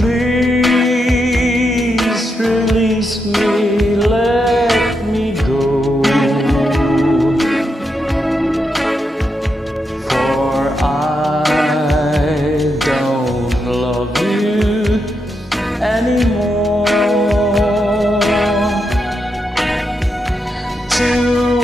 Please release me, let me go. For I don't love you anymore. To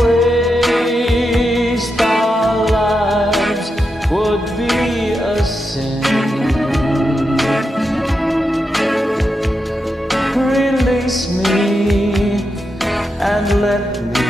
waste our lives would be. Release me and let me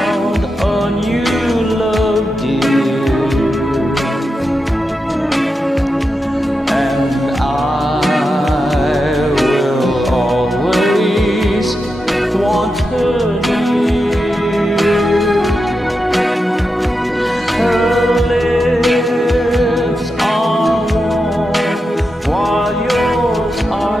my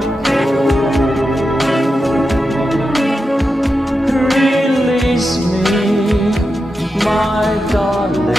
darling,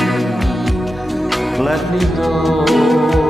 let me go.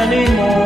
anymore.